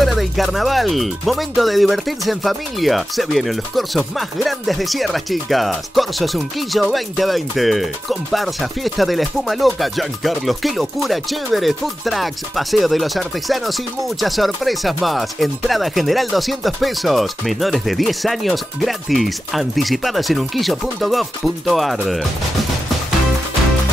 hora del carnaval. Momento de divertirse en familia. Se vienen los corsos más grandes de Sierras Chicas. Corsos Unquillo 2020. Comparsa, fiesta de la espuma loca. Carlos, qué locura, chévere. Food tracks, paseo de los artesanos y muchas sorpresas más. Entrada general 200 pesos. Menores de 10 años gratis. Anticipadas en unquillo.gov.ar.